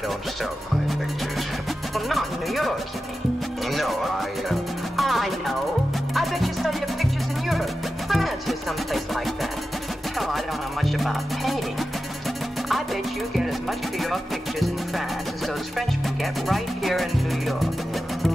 don't sell my pictures. Well, not in New York, you mean? No, I, uh, I know. I bet you sell your pictures in Europe, France, or someplace like that. Oh, I don't know much about painting. I bet you get as much for your pictures in France as those Frenchmen get right here in New York.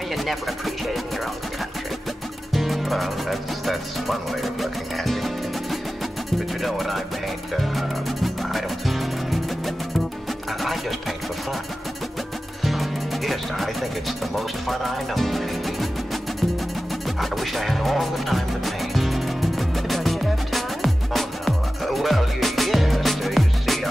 And you never appreciate it in your own country. well, that's, that's one way of looking at it. But you know, when I paint, uh, I I, I just paint for fun. Yes, I think it's the most fun I know, painting. I wish I had all the time